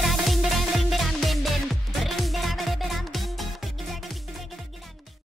Did I